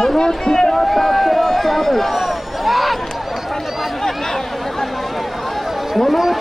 হলুদ ফিতা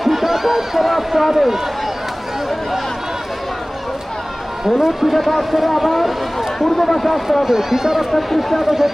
ফিতা ফিতা তারপরে আবার পূর্ব পাশে আসতে হবে। ফিতার আপনার দৃষ্টি আকর্ষণ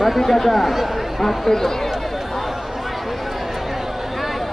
বাকি কাটা আসতে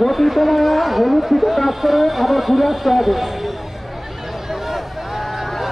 গতি তোলা হলুদ দিকে কাজ করে আবার ঘুরে আসতে হবে।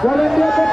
ভলেন্টিয়ারদের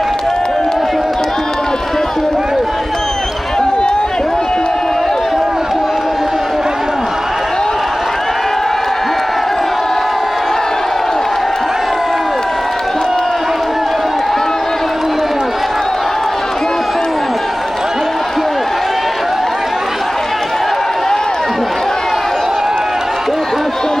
প্রথম স্থান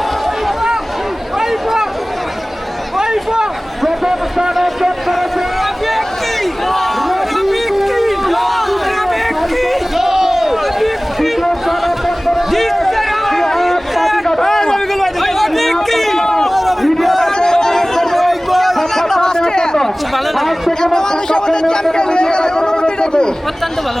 অত্যন্ত ভালো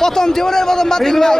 প্রথম জীবনের প্রথম বাতিল ভাই।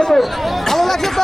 ভালো লাগছে তো?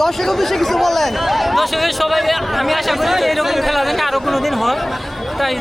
দর্শক উদ্দেশ্যে কিছু বলেন দর্শকের সবাই আমি আশা করি এরকম খেলা যেন আরও কোনোদিন হয়।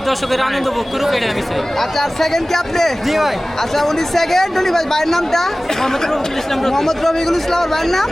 দর্শকের আনন্দ ভোগ করুক এটা আমি চাই। আচ্ছা আর সেকেন্ড কি আপনি? জি ভাই। আচ্ছা উনি সেকেন্ড উনি ভাই ভাইয়ের নামটা? মোহাম্মদ রফিকুল ইসলাম। মোহাম্মদ রবিকুল ইসলামের ভাইয়ের নাম?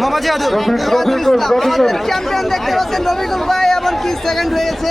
মোহাম্মদ জিয়াদুল রফিকুল, রফিকুল। চ্যাম্পিয়ন দেখতে পাচ্ছেন রবিকুল ভাই এবং কি সেকেন্ড হয়েছে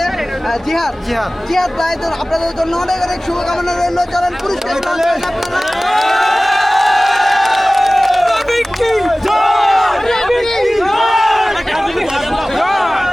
জিহাদ। জিহাদ। জিহাদ ভাই তো আপনাদের জন্য অনেক অনেক শুভকামনা রইল। চলেন পুরস্কার